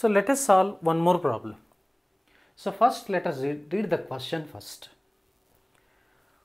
So let us solve one more problem. So first let us read, read the question first.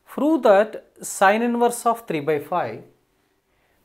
Prove that sine inverse of 3 by 5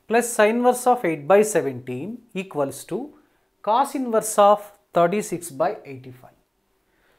plus sine inverse of 8 by 17 equals to cos inverse of 36 by 85.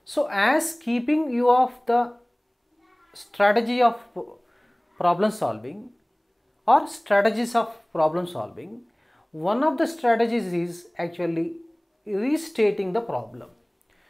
So as keeping you of the strategy of problem solving or strategies of problem solving, one of the strategies is actually restating the problem.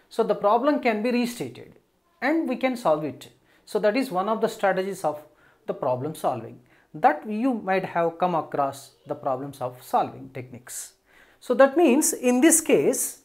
So the problem can be restated and we can solve it. So that is one of the strategies of the problem solving that you might have come across the problems of solving techniques. So that means in this case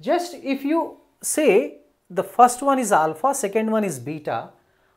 just if you say the first one is alpha, second one is beta,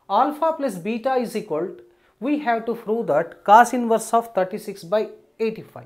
alpha plus beta is equal we have to prove that cos inverse of 36 by 85.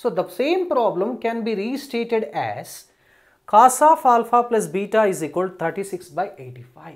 So the same problem can be restated as cos of alpha plus beta is equal to 36 by 85.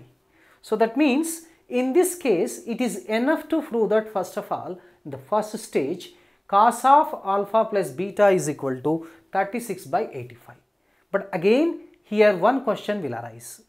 So that means in this case it is enough to prove that first of all in the first stage cos of alpha plus beta is equal to 36 by 85. But again here one question will arise.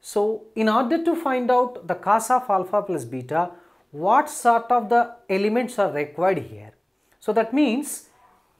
So in order to find out the cos of alpha plus beta what sort of the elements are required here. So that means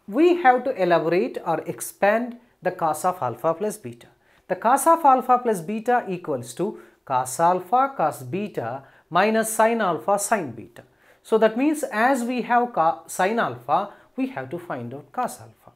we have to elaborate or expand the cos of alpha plus beta. The cos of alpha plus beta equals to cos alpha cos beta minus sin alpha sin beta. So that means as we have sin alpha we have to find out cos alpha.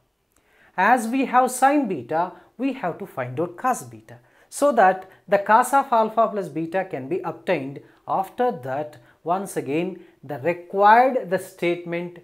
As we have sin beta we have to find out cos beta. So that the cos of alpha plus beta can be obtained after that once again the required the statement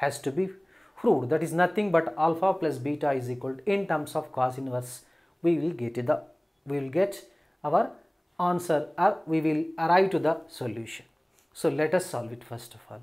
has to be proved that is nothing but alpha plus beta is equal to in terms of cos inverse we will get the we will get our answer or we will arrive to the solution. So let us solve it first of all.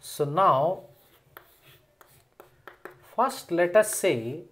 So now first let us say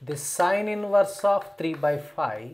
the sine inverse of 3 by 5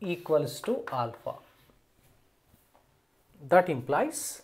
equals to alpha. That implies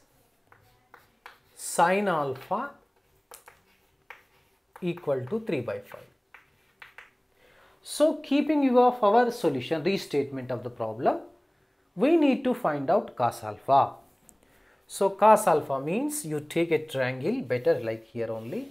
sine alpha equal to 3 by 5. So keeping you of our solution restatement of the problem, we need to find out cos alpha. So cos alpha means you take a triangle better like here only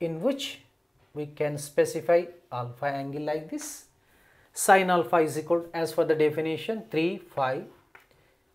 in which we can specify alpha angle like this. Sine alpha is equal as for the definition 3 5.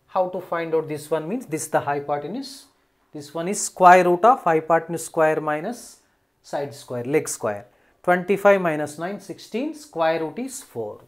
How to find out this one means this is the hypotenuse. This one is square root of hypotenuse square minus side square leg square. 25 minus 9 16 square root is 4.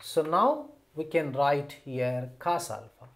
So now we can write here cos alpha.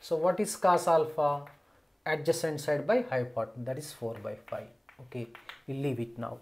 So what is cos alpha? Adjacent side by hypotenuse that is 4 by 5. Okay, we leave it now.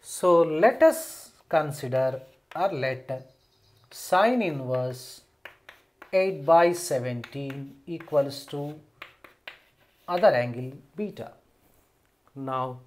So let us consider or let sine inverse 8 by 17 equals to other angle beta. Now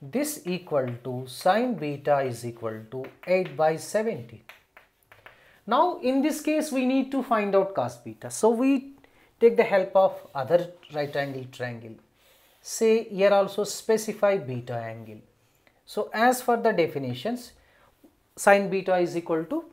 this equal to sine beta is equal to 8 by 17. Now in this case we need to find out cos beta. So we take the help of other right angle triangle. Say here also specify beta angle. So as for the definitions sine beta is equal to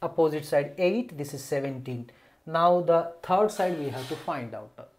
opposite side 8 this is 17. Now the third side we have to find out.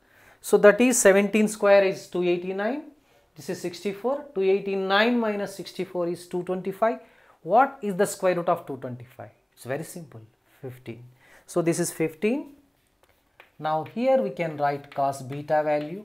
So that is 17 square is 289 this is 64 289 minus 64 is 225 what is the square root of 225 it's very simple. 15 so this is 15 now here we can write cos beta value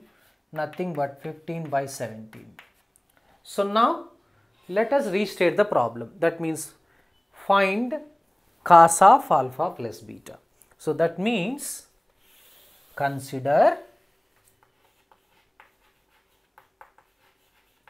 nothing but 15 by 17 so now let us restate the problem. That means find cos of alpha plus beta. So that means consider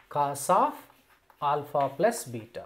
cos of alpha plus beta.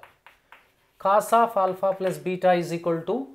Cos of alpha plus beta is equal to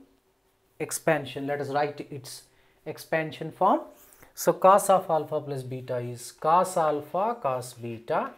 expansion. Let us write its expansion form. So cos of alpha plus beta is cos alpha cos beta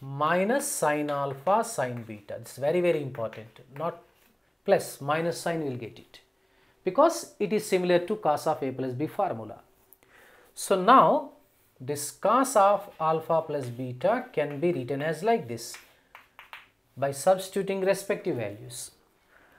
minus sin alpha sin beta. This is very very important. Not plus minus sign will get it because it is similar to cos of a plus b formula. So now this cos of alpha plus beta can be written as like this by substituting respective values.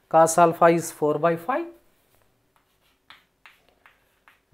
Cos alpha is 4 by 5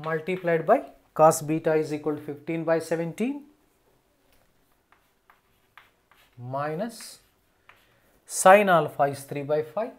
multiplied by cos beta is equal to 15 by 17 minus sin alpha is 3 by 5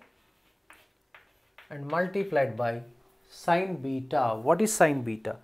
and multiplied by sin beta. What is sin beta?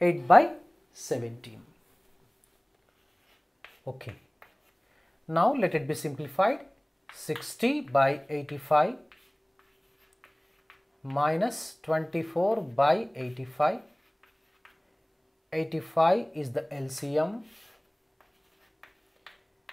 8 by 17. Okay. Now let it be simplified. 60 by 85 minus 24 by 85. 85 is the LCM.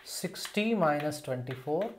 60 minus 24.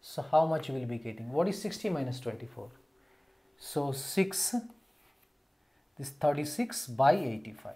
So how much you will be getting? What is 60 minus 24? So 6 this 36 by 85.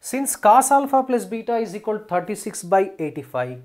Since cos alpha plus beta is equal to 36 by 85,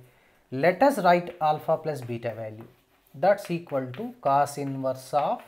let us write alpha plus beta value. That's equal to cos inverse of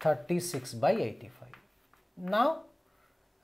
36 by 85. Now,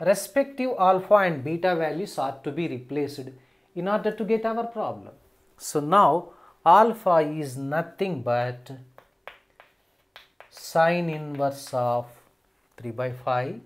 respective alpha and beta values are to be replaced in order to get our problem. So, now alpha is nothing but sine inverse of 3 by 5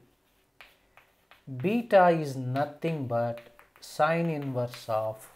beta is nothing but sine inverse of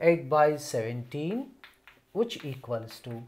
8 by 17 which equals to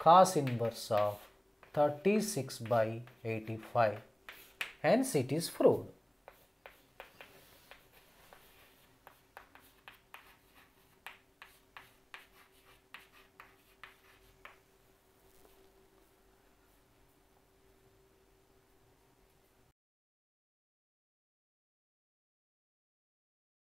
cos inverse of 36 by 85 hence it is proved